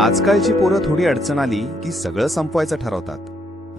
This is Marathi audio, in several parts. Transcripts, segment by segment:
आजकालची पोरं थोडी अडचण आली की सगळं संपवायचं ठरवतात.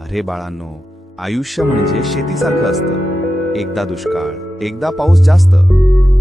अरे बाळांनो आयुष्य म्हणजे शेतीसारखं असतं. एकदा दुष्काळ एकदा पाऊस जास्त.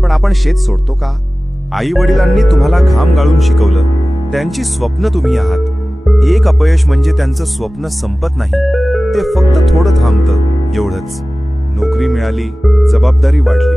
पण आपण शेत सोडतो का? आई वडिलांनी तुम्हाला घाम गाळून शिकवलं. त्यांची स्वप्न तुम्ही आहात. एक अपयश म्हणजे त्यांचं स्वप्न संपत नाही. ते फक्त थोडं थांबतं एवढंच. नोकरी मिळाली जबाबदारी वाढली.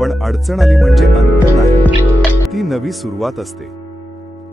पण अडचण आली म्हणजे अंत नाही. ती नवी सुरुवात असते.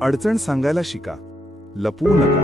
अडचण सांगायला शिका. लपवू नका.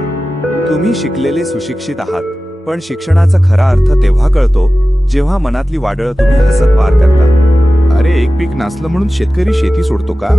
तुम्ही शिकलेले सुशिक्षित आहात पण शिक्षणाचा खरा अर्थ तेव्हा कळतो जेव्हा मनातली वाडळ तुम्ही हसत पार करता. अरे एक पीक नासलं म्हणून शेतकरी शेती सोडतो का?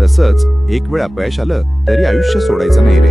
तसंच एक वेळ अपयश आलं तरी आयुष्य सोडायचं नाही रे.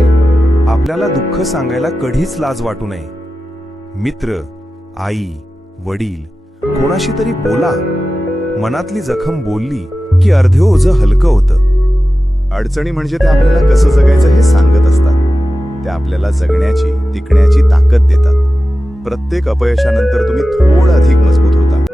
आपल्याला दुःख सांगायला कधीच लाज वाटू नये. मित्र आई वडील कोणाशी तरी बोला. मनातली जखम बोलली की अर्धे ओझं हलकं होतं. अडचणी म्हणजे ते आपल्याला कसं जगायचं हे सांगत असतात. ते आपल्याला जगण्याची टिकण्याची ताकद देतात. प्रत्येक अपयशानंतर तुम्ही थोडं अधिक मजबूत होता.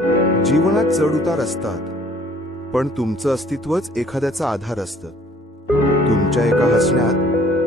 जीवनात चढ उतार असतात. पण तुमचं अस्तित्वच एखाद्याचा आधार असतं. तुमच्या एका हसण्यात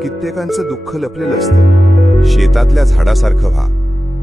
कित्येकांचं दुःख लपलेलं असतं. शेतातल्या झाडासारखं व्हा.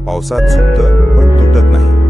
पावसात झुकतं पण तुटत नाही.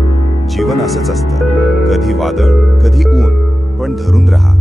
जीवन असंच असतं. कधी वादळ कधी ऊन पण धरून राहा.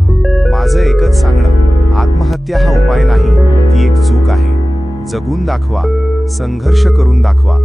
आत्महत्या हा उपाय नाही. ती एक चूक आहे. जगून दाखवा संघर्ष करून दाखवा.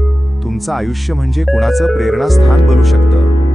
तुमचं आयुष्य म्हणजे कुणाचं प्रेरणास्थान बनू शकतं.